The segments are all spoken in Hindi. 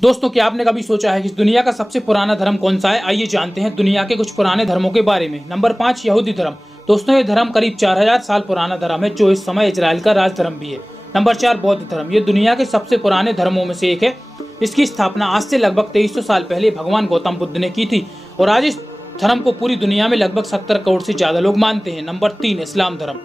दोस्तों, क्या आपने कभी सोचा है कि दुनिया का सबसे पुराना धर्म कौन सा है? आइए जानते हैं दुनिया के कुछ पुराने धर्मों के बारे में। नंबर पाँच, यहूदी धर्म। दोस्तों, ये धर्म करीब 4000 साल पुराना धर्म है, जो इस समय इसराइल का राज धर्म भी है। नंबर चार, बौद्ध धर्म। ये दुनिया के सबसे पुराने धर्मों में से एक है। इसकी स्थापना आज से लगभग तेईस साल पहले भगवान गौतम बुद्ध ने की थी और आज इस धर्म को पूरी दुनिया में लगभग सत्तर करोड़ से ज़्यादा लोग मानते हैं। नंबर तीन, इस्लाम धर्म।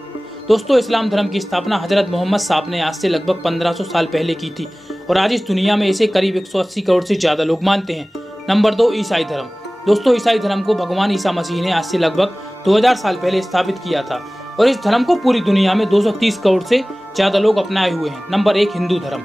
दोस्तों, इस्लाम धर्म की स्थापना हज़रत मोहम्मद साहब ने आज से लगभग 1500 साल पहले की थी और आज इस दुनिया में इसे करीब 180 करोड़ से ज़्यादा लोग मानते हैं। नंबर दो, ईसाई धर्म। दोस्तों, ईसाई धर्म को भगवान ईसा मसीह ने आज से लगभग 2000 साल पहले स्थापित किया था और इस धर्म को पूरी दुनिया में 230 करोड़ से ज़्यादा लोग अपनाए हुए हैं। नंबर एक, हिंदू धर्म।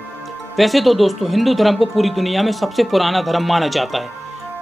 वैसे तो दोस्तों, हिंदू धर्म को पूरी दुनिया में सबसे पुराना धर्म माना जाता है।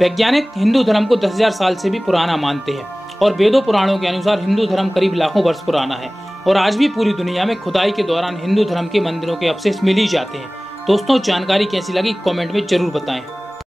वैज्ञानिक हिंदू धर्म को दस हज़ार साल से भी पुराना मानते हैं। और वेदों पुराणों के अनुसार हिंदू धर्म करीब लाखों वर्ष पुराना है। और आज भी पूरी दुनिया में खुदाई के दौरान हिंदू धर्म के मंदिरों के अवशेष मिल ही जाते हैं। दोस्तों, जानकारी कैसी लगी कमेंट में ज़रूर बताएँ।